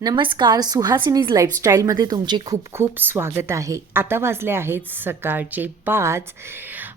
नमस्कार सुहासिनीज लाईफस्टाईलमध्ये तुमचे खूप खूप स्वागत आहे. आता वाजले आहेत सकाळचे पाच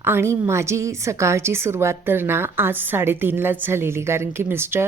आणि माझी सकाळची सुरुवात तर ना आज साडेतीनलाच झालेली कारण की मिस्टर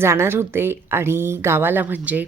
जाणार होते आणि गावाला म्हणजे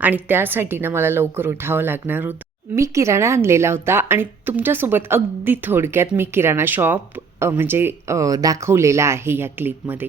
आणि त्यासाठी ना मला लवकर उठावं लागणार होतं. मी किराणा आणलेला होता आणि तुमच्यासोबत अगदी थोडक्यात मी किराणा शॉप म्हणजे दाखवलेला आहे या क्लिपमध्ये.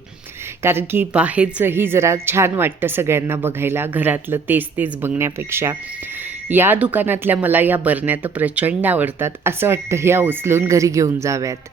कारण की बाहेरचंही जरा छान वाटतं सगळ्यांना बघायला घरातलं तेच तेच बघण्यापेक्षा. या दुकानातल्या मला या बरण्या तर प्रचंड आवडतात. असं वाटतं ह्या उचलून घरी घेऊन जाव्यात.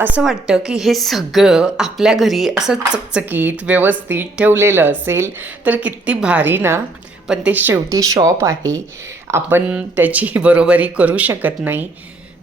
असं वाटतं की हे सगळं आपल्या घरी असं चकचकीत व्यवस्थित ठेवलेलं असेल तर किती भारी ना. पण ते शेवटी शॉप आहे. आपण त्याची बरोबरी करू शकत नाही.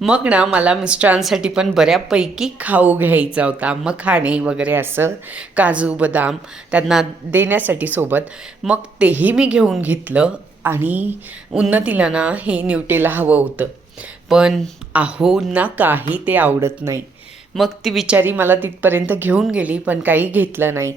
मग ना मला मिस्टरांसाठी पण बऱ्यापैकी खाऊ घ्यायचा होता. मखाणे वगैरे असं काजू बदाम त्यांना देण्यासाठी सोबत. मग तेही मी घेऊन घेतलं आणि उन्नतीला ना हे न्यूटेला हवं होतं. पण आहो ना काही ते आवडत नाही. मग ती बिचारी मला तिथपर्यंत घेऊन गेली पण काही घेतलं नाही.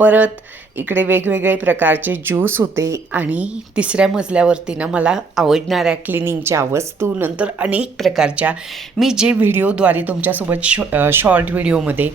परत इकडे वेगवेगळे प्रकारचे ज्यूस होते आणि तिसऱ्या मजल्यावरती ना मला आवडणाऱ्या क्लिनिंगच्या वस्तू नंतर अनेक प्रकारच्या मी जे व्हिडिओद्वारे तुमच्यासोबत शॉ शॉर्ट व्हिडिओमध्ये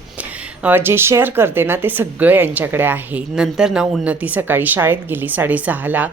जे शेअर करते ना ते सगळं यांच्याकडे आहे. नंतर ना उन्नती सकाळी शाळेत गेली साडेसहाला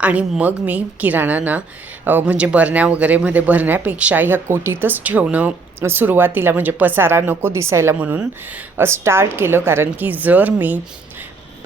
आणि मग मी किराणा ना म्हणजे बरण्या वगैरेमध्ये भरण्यापेक्षा ह्या कोटीतच ठेवणं सुरुवातीला म्हणजे पसारा नको दिसायला म्हणून स्टार्ट केलं. कारण की जर मी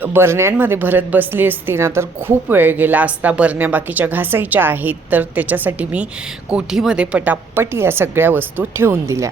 बरण्यांमध्ये भरत बसली असती ना तर खूप वेळ गेला असता बरण्या बाकीच्या घासायच्या आहेत तर त्याच्यासाठी मी कोठीमध्ये पटापट या सगळ्या वस्तू ठेवून दिल्या.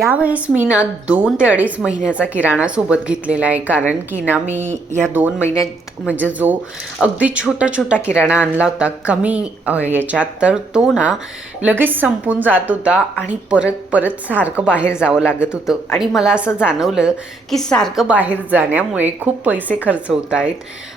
यावेळेस मी ना दोन ते अडीच महिन्याचा किराणा सोबत घेतलेला आहे. कारण की ना मी या दोन महिन्यात म्हणजे जो अगदी छोटा छोटा किराणा आणला होता कमी याच्यात तर तो ना लगेच संपून जात होता आणि परत परत सारखं बाहेर जावं लागत होतं. आणि मला असं जाणवलं की सारखं बाहेर जाण्यामुळे खूप पैसे खर्च होत आहेत.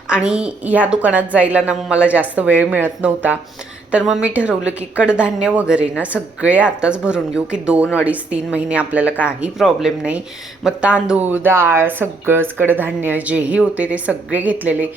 आणि या दुकानात जायला ना मला जास्त वेळ मिळत नव्हता. तर मग मी ठरवलं की कडधान्य वगैरे ना सगळे आत्ताच भरून घेऊ की दोन अडीच तीन महिने आपल्याला काही प्रॉब्लेम नाही. मग तांदूळ डाळ सगळंच कडधान्य जेही होते ते सगळे घेतलेले.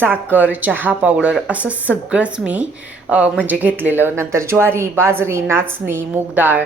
साखर चहा पावडर असं सगळंच मी म्हणजे घेतलेलं. नंतर ज्वारी बाजरी नाचणी मूग डाळ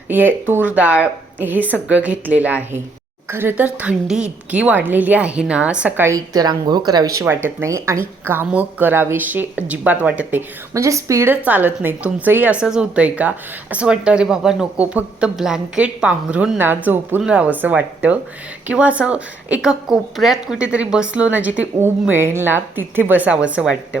हे तूर डाळ हे सगळं घेतलेलं आहे. खरं तर थंडी इतकी वाढलेली आहे ना सकाळी तर आंघोळ करावीशी वाटत नाही आणि कामं करावीशी अजिबात वाटत नाही. म्हणजे स्पीडच चालत नाही. तुमचंही असंच होतं आहे का? असं वाटतं अरे बाबा नको फक्त ब्लँकेट पांघरून ना झोपून राहावंसं वाटतं? किंवा असं एका कोपऱ्यात कुठेतरी बसलो ना जिथे ऊब मिळेल ना तिथे बसावंसं वाटतं?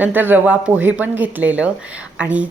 नंतर रवा पोहे पण घेतलेलं आणि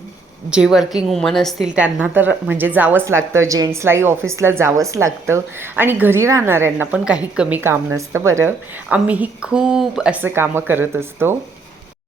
जे वर्किंग वुमन असतील त्यांना तर म्हणजे जावंच लागतं. जेंट्सलाही ऑफिसला जावंच लागतं. आणि घरी राहणाऱ्यांना पण काही कमी काम नसतं बरं. आम्हीही खूप असं कामं करत असतो.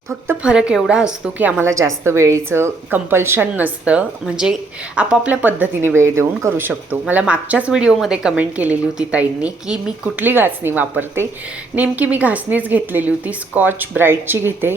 फक्त फरक एवढा असतो की आम्हाला जास्त वेळेचं कंपल्शन नसतं. म्हणजे आपापल्या पद्धतीने वेळ देऊन करू शकतो. मला मागच्याच व्हिडिओमध्ये कमेंट केलेली होती ताईंनी की मी कुठली घासणी वापरते. नेमकी मी घासणीच घेतलेली होती स्कॉच ब्राईटची घेते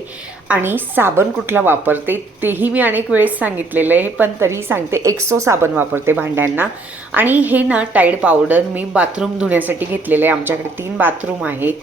आणि साबण कुठला वापरते तेही मी अनेक वेळेस सांगितलेलं आहे पण तरी सांगते एक्सो साबण वापरते भांड्यांना. आणि हे ना टाईड पावडर मी बाथरूम धुण्यासाठी घेतलेलं आहे. आमच्याकडे तीन बाथरूम आहेत.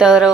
तर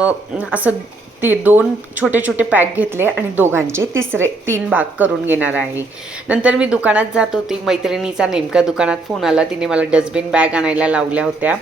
असं ते दोन छोटे छोटे पॅक घेतले आणि दोघांचे तिसरे तीन भाग करून घेणार आहे. नंतर मी दुकानात जात होती. मैत्रिणीचा नेमका दुकानात फोन आला. तिने मला डस्टबिन बॅग आणायला लावल्या होत्या.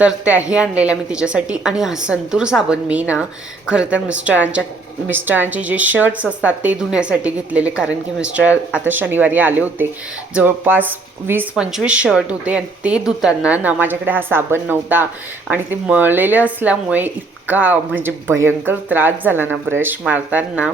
तर त्याही आणलेल्या मी तिच्यासाठी. आणि हा संतूर साबण मी ना खरं तर मिस्टरांच्या मिस्टरांचे जे शर्ट्स असतात ते धुण्यासाठी घेतलेले. कारण की मिस्टर आता शनिवारी आले होते. जवळपास वीस पंचवीस शर्ट होते. आणि ते धुताना ना माझ्याकडे हा साबण नव्हता. आणि ते मळलेले असल्यामुळे इतका म्हणजे भयंकर त्रास झाला ना ब्रश मारताना.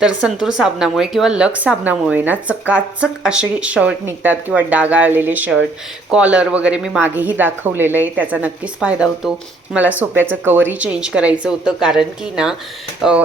तर संतूर साबणामुळे किंवा लक्स साबणामुळे ना चकाचक असे शर्ट निघतात किंवा डागाळलेले शर्ट कॉलर वगैरे मी मागेही दाखवलेलं आहे त्याचा नक्कीच फायदा होतो. मला सोप्याचं कवरही चेंज करायचं होतं कारण की ना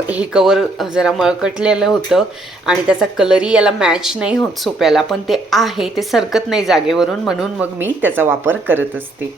हे कवर जरा मळकटलेलं होतं आणि त्याचा कलरही याला मॅच नाही होत सोप्याला पण ते आहे ते सरकत नाही जागेवरून म्हणून मग मी त्याचा वापर करत असते.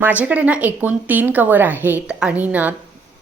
माझ्याकडे ना एकूण तीन कवर आहेत आणि ना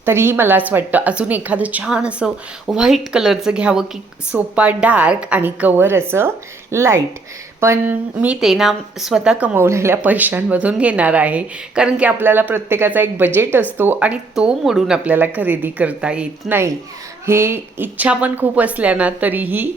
तरीही मला असं वाटतं अजून एखादं छान असं व्हाईट कलरचं घ्यावं की सोपा डार्क आणि कवर असं लाइट. पण मी ते ना स्वतः कमवलेल्या पैशांमधून घेणार आहे. कारण की आपल्याला प्रत्येकाचा एक बजेट असतो आणि तो मोडून आपल्याला खरेदी करता येत नाही. हे इच्छा पण खूप असल्या ना तरीही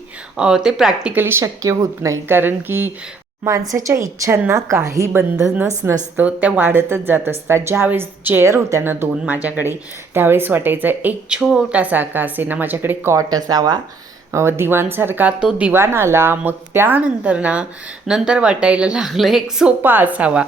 ते प्रॅक्टिकली शक्य होत नाही. कारण की माणसाच्या इच्छांना काही बंधनच नसतं त्या वाढतच जात असतात. ज्यावेळेस चेअर होत्या ना दोन माझ्याकडे त्यावेळेस वाटायचं एक छोटासा का असे ना माझ्याकडे कॉट असावा. दिवाणसारखा तो दिवाण आला मग त्यानंतर ना नंतर वाटायला लागलं एक सोपा असावा.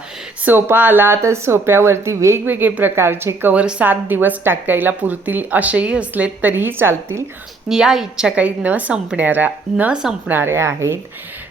सोपा आला तर सोप्यावरती वेगवेगळे प्रकारचे कवर सात दिवस टाकायला पुरतील असेही असले तरीही चालतील. या इच्छा काही न संपणाऱ्या न संपणाऱ्या आहेत.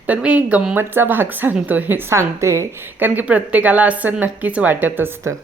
तर मी एक गंमतचा भाग सांगतो हे सांगते कारण की प्रत्येकाला असं नक्कीच वाटत असतं.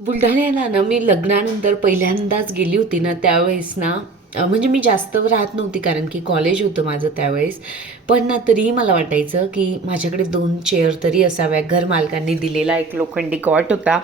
बुलढाण्याला ना मी लग्नानंतर पहिल्यांदाच गेली होती ना त्यावेळेस ना म्हणजे मी जास्त राहत नव्हती कारण की कॉलेज होतं माझं त्यावेळेस. पण ना तरीही मला वाटायचं की माझ्याकडे दोन चेअर तरी असाव्या घर मालकांनी दिलेला एक लोखंडी कॉट होता.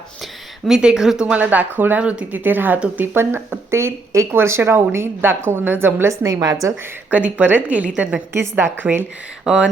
मी ते घर तुम्हाला दाखवणार होती तिथे राहत होती. पण ते एक वर्ष राहूनही दाखवणं जमलंच नाही माझं. कधी परत गेली तर नक्कीच दाखवेल.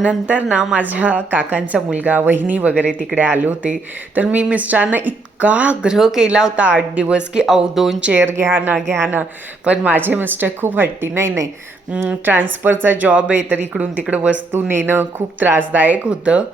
नंतर ना माझ्या काकांचा मुलगा वहिनी वगैरे तिकडे आले होते. तर मी मिस्टरांना इतका आग्रह केला होता आठ दिवस की अहो दोन चेअर घ्या ना घ्या ना. पण माझे मिस्टर खूप हट्टी नाही नाही. ट्रान्सफरचा जॉब आहे तर इकडून तिकडं वस्तू नेणं खूप त्रासदायक होतं.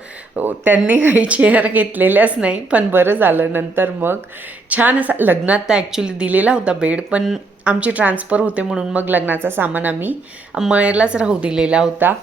त्यांनी काही चेअर घेतलेल्याच नाही पण बरं झालं. नंतर मग छान असा लग्नात तर ॲक्च्युली दिलेला होता बेड पण आमची ट्रान्सफर होते म्हणून मग लग्नाचा सामान आम्ही मळेलाच राहू दिलेला होता.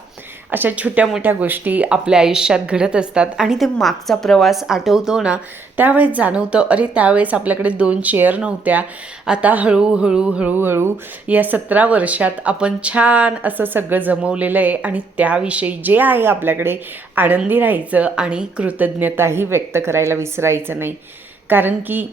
अशा छोट्या मोठ्या गोष्टी आपल्या आयुष्यात घडत असतात आणि ते मागचा प्रवास आठवतो ना त्यावेळेस जाणवतं अरे त्यावेळेस आपल्याकडे दोन चेअर नव्हत्या. आता हळूहळू हळूहळू या सतरा वर्षात आपण छान असं सगळं जमवलेलं आहे आणि त्याविषयी जे आहे आपल्याकडे आनंदी राहायचं आणि कृतज्ञताही व्यक्त करायला विसरायचं नाही. कारण की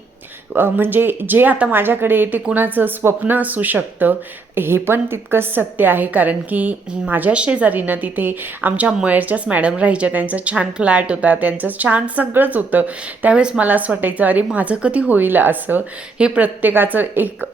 म्हणजे जे आता माझ्याकडे ते कुणाचं स्वप्न असू शकतं हे पण तितकंच सत्य आहे. कारण की माझ्या शेजारीनं तिथे आमच्या मयरच्याच मॅडम राहायच्या त्यांचा छान फ्लॅट होता त्यांचं छान सगळंच होतं. त्यावेळेस मला असं वाटायचं अरे माझं कधी होईल असं? हे प्रत्येकाचं एक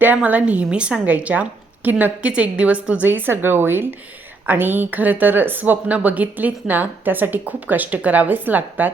त्या मला नेहमी सांगायच्या की नक्कीच एक दिवस तुझंही सगळं होईल. आणि खरं तर स्वप्न बघितलीत ना त्यासाठी खूप कष्ट करावेच लागतात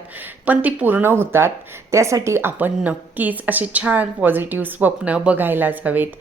पण ती पूर्ण होतात. त्यासाठी आपण नक्कीच असे छान पॉझिटिव्ह स्वप्न बघायलाच हवेत.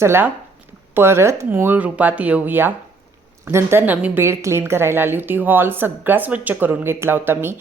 चला परत मूळ रूपात येऊया. नंतर ना मी बेड क्लीन करायला आली होती. हॉल सगळा स्वच्छ करून घेतला होता मी.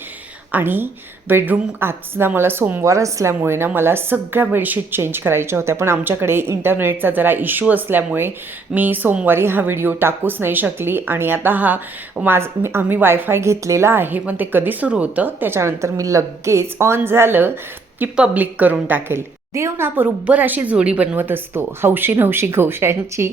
आणि बेडरूम आजचा मला सोमवार असल्यामुळे ना मला सगळ्या बेडशीट चेंज करायच्या होत्या. पण आमच्याकडे इंटरनेटचा जरा इश्यू असल्यामुळे मी सोमवारी हा व्हिडिओ टाकूच नाही शकली. आणि आता हा माझ आम्ही वायफाय घेतलेला आहे पण ते कधी सुरू होतं? त्याच्यानंतर मी लगेच ऑन झालं की पब्लिक करून टाकेल. देव ना बरोबर अशी जोडी बनवत असतो. हौशी नवशी गवशांची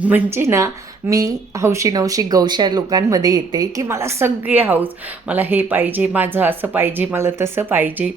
म्हणजे ना मी हौशी नवशी गौशा लोकांमध्ये येते की मला सगळे हौस मला हे पाहिजे माझं असं पाहिजे मला तसं पाहिजे.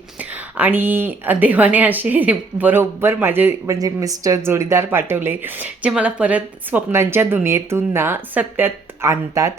आणि देवाने असे बरोबर माझे म्हणजे मिस्टर जोडीदार पाठवले जे मला परत स्वप्नांच्या दुनियेतून ना सत्यात आणतात.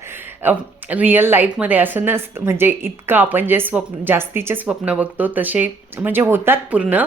रिअल लाईफमध्ये असं नसतं म्हणजे इतकं आपण जे स्वप्न जास्तीचे स्वप्न बघतो तसे म्हणजे होतात पूर्ण.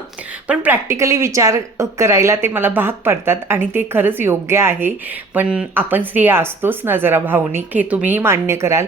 पण प्रॅक्टिकली विचार करायला ते मला भाग पडतात आणि ते खरंच योग्य आहे. पण आपण स्त्रिया असतोच ना जरा भावनिक हे तुम्हीही मान्य कराल.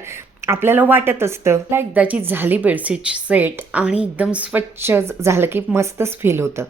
आपल्याला वाटत असतं. मला एकदाची झाली बेडशीट सेट आणि एकदम स्वच्छ झालं की मस्तच फील होतं.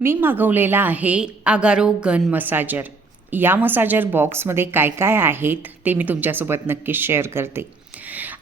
मी मागवलेला आहे आगारो गन मसाजर. या मसाजर बॉक्समध्ये काय काय आहेत ते मी तुमच्यासोबत नक्कीच शेअर करते.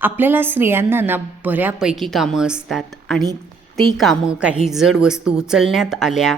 आपल्याला स्त्रियांना ना बऱ्यापैकी कामं असतात आणि ती कामं काही जड वस्तू उचलण्यात आल्या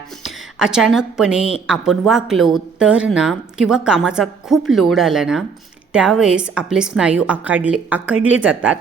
अचानकपणे आपण वाकलो तर ना किंवा कामाचा खूप लोड आला ना त्यावेळेस आपले स्नायू आखाडले आखडले जातात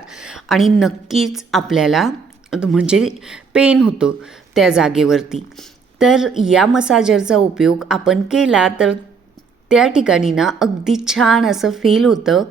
आणि नक्कीच आपल्याला म्हणजे पेन होतो त्या जागेवरती. तर या मसाजरचा उपयोग आपण केला तर त्या ठिकाणी ना अगदी छान असं फील होतं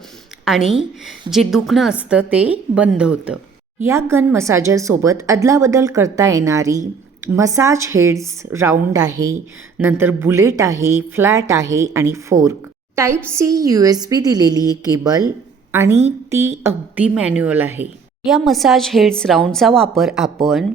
आणि जे दुखणं असतं ते बंद होतं. या गन मसाजरसोबत अदलाबदल करता येणारी मसाज हेड्स राऊंड आहे नंतर बुलेट आहे फ्लॅट आहे आणि fork type C U S B दिलेली आहे केबल आणि ती अगदी मॅन्युअल आहे. या मसाज हेड्स राऊंडचा वापर आपण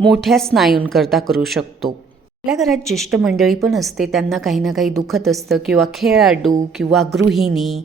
मोठ्या स्नायूंकरता करू शकतो. आपल्या घरात ज्येष्ठ मंडळी पण असते त्यांना काही ना काही दुखत असतं किंवा खेळाडू किंवा गृहिणी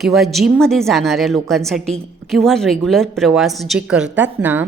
किंवा जिममध्ये जाणाऱ्या लोकांसाठी किंवा रेग्युलर प्रवास जे करतात ना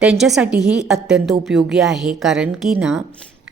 त्यांच्यासाठीही अत्यंत उपयोगी आहे. कारण की ना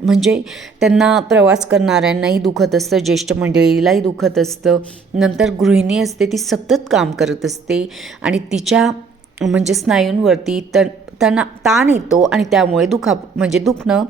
म्हणजे त्यांना प्रवास करणाऱ्यांनाही दुखत असतं ज्येष्ठ मंडळीलाही दुखत असतं. नंतर गृहिणी असते ती सतत काम करत असते आणि तिच्या म्हणजे स्नायूंवरती तर त्यांना ताण येतो आणि त्यामुळे दुखा म्हणजे दुखणं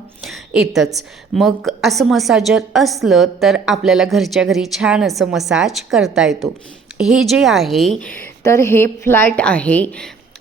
येतंच. मग असं मसाजर असलं तर आपल्याला घरच्या घरी छान असं मसाज करता येतो. हे जे आहे तर हे फ्लॅट आहे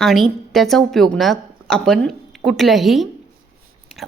आणि त्याचा उपयोग ना आपण कुठल्याही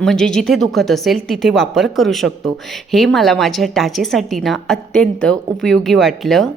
म्हणजे जिथे दुखत असेल तिथे वापर करू शकतो. हे मला माझ्या टाचेसाठी ना अत्यंत उपयोगी वाटलं.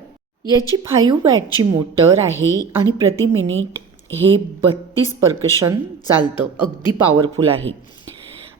याची फाईव्ह वॅटची मोटर आहे आणि प्रति मिनिट हे बत्तीस पर्कशन चालतं. अगदी पॉवरफुल आहे.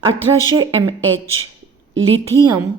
अठराशे M H lithium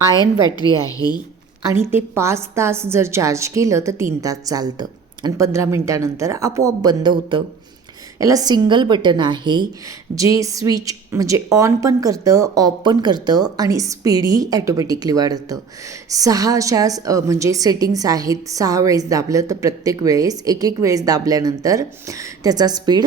ion battery आहे आणि ते पाच तास जर चार्ज केलं तर तीन तास चालतं. आणि पंधरा मिनटानंतर आपोआप बंद होतं. याला सिंगल बटन आहे जे स्विच म्हणजे ऑन पण करतं ऑफ पण करतं आणि स्पीडही ॲटोमॅटिकली वाढतं. सहा अशा म्हणजे सेटिंग्स आहेत. सहा वेळेस दाबलं तर प्रत्येक वेळेस एक एक वेळेस दाबल्यानंतर त्याचा स्पीड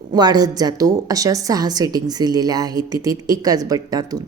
वाढत जातो. अशा सहा सेटिंग्स दिलेल्या आहेत तिथे एकाच बटनातून.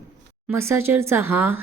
मसाजरचा हा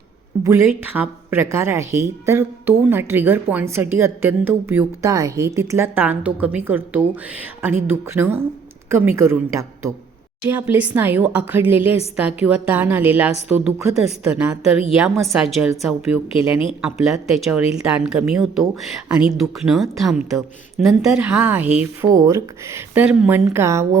बुलेट हा प्रकार आहे तर तो ना ट्रिगर पॉईंटसाठी अत्यंत उपयुक्त आहे. तिथला ताण तो कमी करतो आणि दुखणं कमी करून टाकतो. जे आपले स्नायू आखडलेले असतात किंवा ताण आलेला असतो दुखत असतं ना तर या मसाजरचा उपयोग केल्याने आपला त्याच्यावरील ताण कमी होतो आणि दुखणं थांबतं. नंतर हा आहे फोर्क. तर मणका व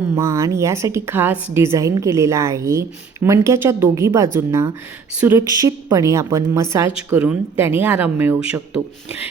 मान यासाठी खास डिझाईन केलेला आहे. मणक्याच्या दोघी बाजूंना सुरक्षितपणे आपण मसाज करून त्याने आराम मिळवू शकतो.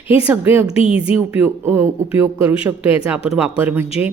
हे सगळे अगदी इझी उपयोग उपयोग करू शकतो याचा आपण वापर म्हणजे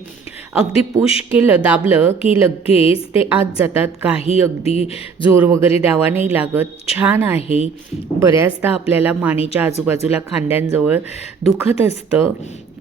अगदी पुश केलं दाबलं की लगेच ते आत जातात. काही अगदी जोर वगैरे द्यावा नाही लागत. छान आहे. बऱ्याचदा आपल्याला मानेच्या आजूबाजूला खांद्यांजवळ दुखत असतं.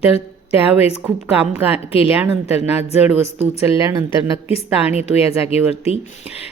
तर त्यावेळेस खूप काम का केल्यानंतर ना जड वस्तू उचलल्यानंतर नक्कीच ताण येतो या जागेवरती.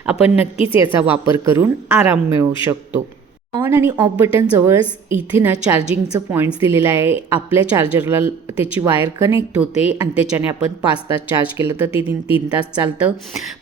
आपण नक्कीच याचा वापर करून आराम मिळवू शकतो. ऑन आणि ऑफ बटन जवळच इथे ना चार्जिंगचं पॉईंट्स दिलेलं आहे. आपल्या चार्जरला त्याची वायर कनेक्ट होते आणि त्याच्याने आपण पाच तास चार्ज केलं तर ते तीन तीन तास चालतं.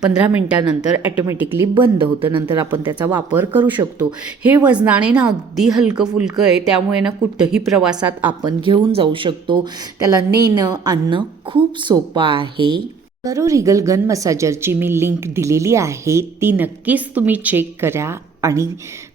पंधरा मिनटानंतर ॲटोमॅटिकली बंद होतं. नंतर आपण त्याचा वापर करू शकतो. हे वजनाने ना अगदी हलकं फुलकं आहे. त्यामुळे ना कुठंही प्रवासात आपण घेऊन जाऊ शकतो. त्याला नेणं आणणं खूप सोपं आहे. करो रिगल गन मसाजरची मी लिंक दिलेली आहे. ती नक्कीच तुम्ही चेक करा. आणि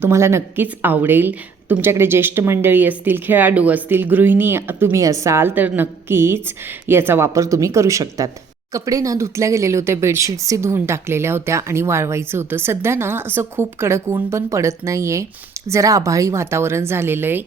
तुम्हाला नक्कीच आवडेल. तुमच्याकडे ज्येष्ठ मंडळी असतील खेळाडू असतील गृहिणी तुम्ही असाल तर नक्कीच याचा वापर तुम्ही करू शकतात. कपडे ना धुतल्या गेलेले होते बेडशीट्सही धुवून टाकलेल्या होत्या आणि वाळवायचं होतं. सध्या ना असं खूप कडक ऊन पण पडत नाही आहे जरा आभाळी वातावरण झालेलं आहे.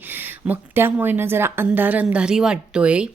मग त्यामुळे ना जरा अंधार अंधारी वाटतो आहे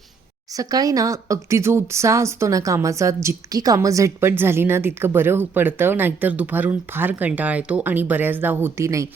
सकाळी ना अगदी जो उत्साह असतो ना कामाचा जितकी कामं झटपट झाली ना तितकं बरं पडतं नाहीतर दुपारून फार कंटाळा येतो आणि बऱ्याचदा होती नाही.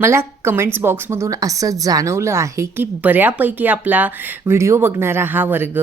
मला कमेंट्स बॉक्समधून असं जाणवलं आहे की बऱ्यापैकी आपला व्हिडिओ बघणारा हा वर्ग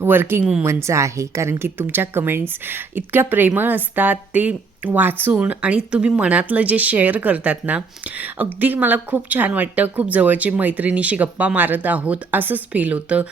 वर्किंग वुमनचा आहे. कारण की तुमच्या कमेंट्स इतक्या प्रेमळ असतात ते वाचून आणि तुम्ही मनातलं जे शेअर करतात ना अगदी मला खूप छान वाटतं खूप जवळची मैत्रिणीशी गप्पा मारत आहोत असंच फील होतं.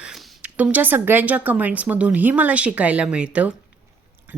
तुमच्या सगळ्यांच्या कमेंट्समधूनही मला शिकायला मिळतं.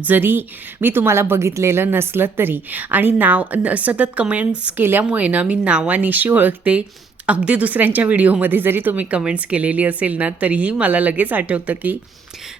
जरी मी तुम्हाला बघितलेलं नसलं तरी. आणि नाव न- सतत कमेंट्स केल्यामुळे ना मी नावानिशी ओळखते. अगदी दुसऱ्यांच्या व्हिडिओमध्ये जरी तुम्ही कमेंट्स केलेली असेल ना तरीही मला लगेच आठवतं की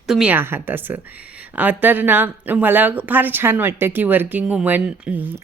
तुम्ही आहात असं. तर ना मला फार छान वाटतं की वर्किंग वुमन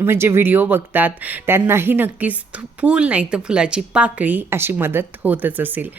म्हणजे व्हिडिओ बघतात. त्यांनाही नक्कीच फूल नाही तर फुलाची पाकळी अशी मदत होतच असेल.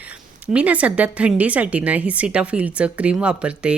मी ना सध्या थंडीसाठी ना ही सिटाफिलचं क्रीम वापरते.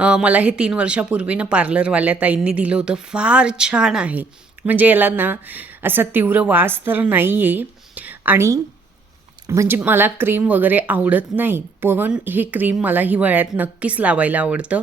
मला हे तीन वर्षापूर्वी ना पार्लरवाल्या ताईंनी दिलं होतं. फार छान आहे. म्हणजे याला ना असा तीव्र वास तर नाही आहे आणि म्हणजे मला क्रीम वगैरे आवडत नाही. पण हे क्रीम मला हिवाळ्यात नक्कीच लावायला आवडतं.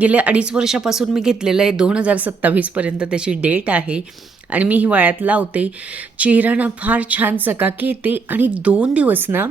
गेल्या अडीच वर्षापासून मी घेतलेलं आहे. दोन हजार सत्तावीसपर्यंत त्याची डेट आहे. आणि मी हिवाळ्यात लावते. चेहरा ना फार छान चकाकी येते. आणि दोन दिवस ना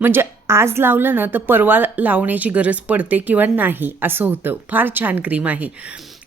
म्हणजे आज लावलं ना तर परवा लावण्याची गरज पडते किंवा नाही असं होतं. फार छान क्रीम आहे.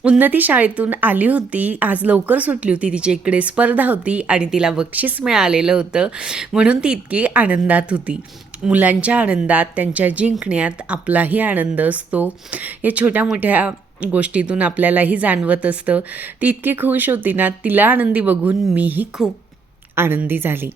उन्नती शाळेतून आली होती आज लवकर सुटली होती तिच्या इकडे स्पर्धा होती आणि तिला बक्षीस मिळालेलं होतं. म्हणून ती इतकी आनंदात होती. मुलांच्या आनंदात त्यांच्या जिंकण्यात आपलाही आनंद असतो. या छोट्या मोठ्या गोष्टीतून आपल्यालाही जाणवत असतं. ती इतकी खुश होती ना तिला आनंदी बघून मीही खूप आनंदी झाली.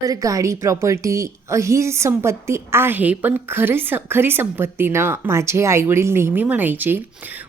तर गाडी प्रॉपर्टी ही संपत्ती आहे पण खरी स खरी संपत्ती ना माझे आईवडील नेहमी म्हणायचे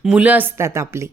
मुलं असतात आपली.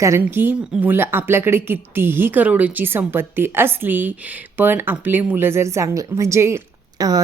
कारण की मुलं आपल्याकडे कितीही करोडोची संपत्ती असली पण आपले मुलं जर चांगलं म्हणजे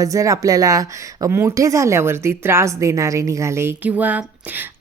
जर आपल्याला मोठे झाल्यावरती त्रास देणारे निघाले किंवा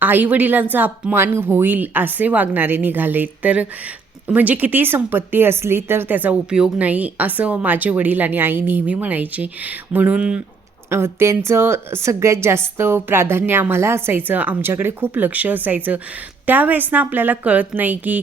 आईवडिलांचा अपमान होईल असे वागणारे निघाले तर म्हणजे किती संपत्ती असली तर त्याचा उपयोग नाही असं माझे वडील आणि आई नेहमी म्हणायचे. म्हणून त्यांचं सगळ्यात जास्त प्राधान्य आम्हाला असायचं आमच्याकडे खूप लक्ष असायचं. त्यावेळेस ना आपल्याला कळत नाही की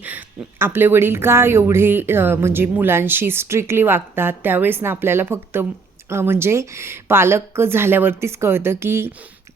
आपले वडील का एवढे म्हणजे मुलांशी स्ट्रिक्टली वागतात. त्यावेळेस ना आपल्याला फक्त म्हणजे पालक झाल्यावरतीच कळतं की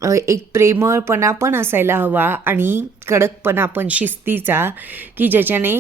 एक प्रेमळपणा पण असायला हवा आणि कडकपणा पण शिस्तीचा की ज्याच्याने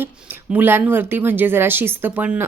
मुलांवरती म्हणजे जरा शिस्त पण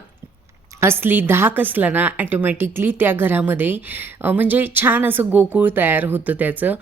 असली धाक असला ना ॲटोमॅटिकली त्या घरामध्ये म्हणजे छान असं गोकुळ तयार होतं त्याचं.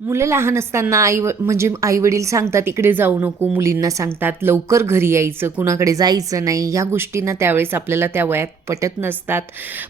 मुलं लहान असताना आई म्हणजे आईवडील सांगतात इकडे जाऊ नको मुलींना सांगतात लवकर घरी यायचं कुणाकडे जायचं नाही. ह्या गोष्टींना त्यावेळेस आपल्याला त्या वयात पटत नसतात.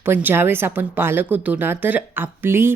पण ज्यावेळेस आपण पालक होतो ना तर आपली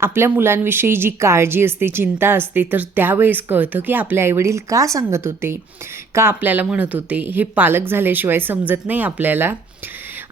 आपल्या मुलांविषयी जी काळजी असते चिंता असते तर त्यावेळेस कळतं की आपले आईवडील का सांगत होते का आपल्याला म्हणत होते. हे पालक झाल्याशिवाय समजत नाही आपल्याला.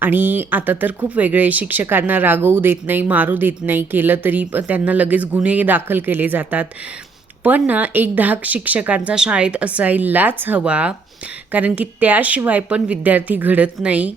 आणि आता तर खूप वेगळे शिक्षकांना रागवू देत नाही मारू देत नाही. केलं तरी त्यांना लगेच गुन्हे दाखल केले जातात. पण ना एक धाक शिक्षकांचा शाळेत असायलाच हवा. कारण की त्याशिवाय पण विद्यार्थी घडत नाही.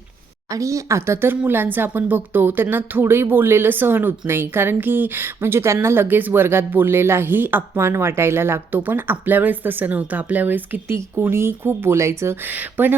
आणि आता तर मुलांचं आपण बघतो त्यांना थोडंही बोललेलं सहन होत नाही. कारण की म्हणजे त्यांना लगेच वर्गात बोललेलाही अपमान वाटायला लागतो. पण आपल्या वेळेस तसं नव्हतं. आपल्या वेळेस किती कोणीही खूप बोलायचं. पण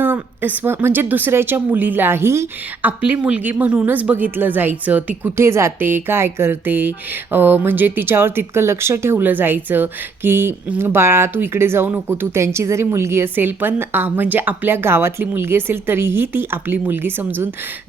स्व म्हणजे दुसऱ्याच्या मुलीलाही आपली मुलगी म्हणूनच बघितलं जायचं. ती कुठे जाते? काय करते? म्हणजे तिच्यावर तितकं लक्ष ठेवलं जायचं की बाळा तू इकडे जाऊ नको. तू त्यांची जरी मुलगी असेल पण म्हणजे आपल्या गावातली मुलगी असेल तरीही ती आपली मुलगी समजून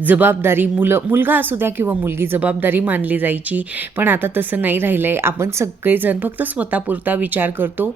जबाबदारी मुलं मुलगा असू द्या किंवा मुलगी जबाबदारी मानली जायची. पण आता तसं नाही राहिलं आहे आपण सगळेजण फक्त स्वतःपुरता विचार करतो.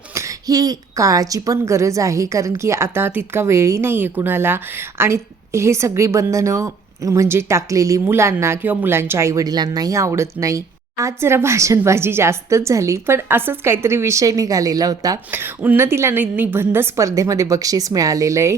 ही काळाची पण गरज आहे. कारण की आता तितका वेळही नाही आहे कुणाला. आणि हे सगळी बंधनं म्हणजे टाकलेली मुलांना किंवा मुलांच्या आईवडिलांनाही आवडत नाही. आज जरा भाषणबाजी जास्तच झाली पण असंच काहीतरी विषय निघालेला होता. उन्नतीला नि निबंध स्पर्धेमध्ये बक्षीस मिळालेलं आहे.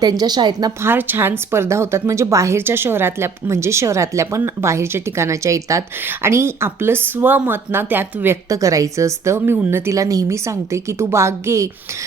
त्यांच्या शाळेतनं फार छान स्पर्धा होतात. म्हणजे बाहेरच्या शहरातल्या म्हणजे शहरातल्या पण बाहेरच्या ठिकाणाच्या येतात. आणि आपलं स्वमत ना त्यात व्यक्त करायचं असतं. मी उन्नतीला नेहमी सांगते की तू बाग घे.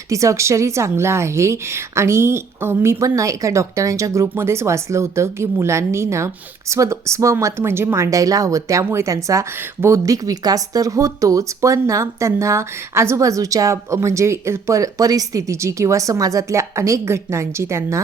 तिचं अक्षरही चांगलं आहे. आणि मी पण ना एका डॉक्टरांच्या ग्रुपमध्येच वाचलं होतं की मुलांनी ना स्व स्वमत म्हणजे मांडायला हवं. त्यामुळे त्यांचा बौद्धिक विकास तर होतोच पण ना त्यांना आजूबाजूच्या म्हणजे पर परिस्थितीची किंवा समाजातल्या अनेक घटनांची त्यांना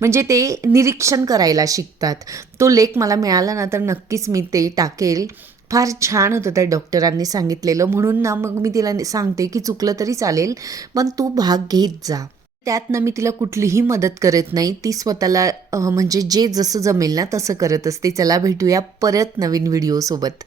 म्हणजे ते निरीक्षण करायला शिकतात. तो लेख मला मिळाला ना तर नक्कीच मी ते टाकेल. फार छान होतं त्या डॉक्टरांनी सांगितलेलं. म्हणून ना मग मी तिला सांगते की चुकलं तरी चालेल पण तू भाग घेत जा. त्यातनं मी तिला कुठलीही मदत करत नाही. ती स्वतःला म्हणजे जे जसं जमेल ना तसं करत असते. चला भेटूया परत नवीन व्हिडिओसोबत.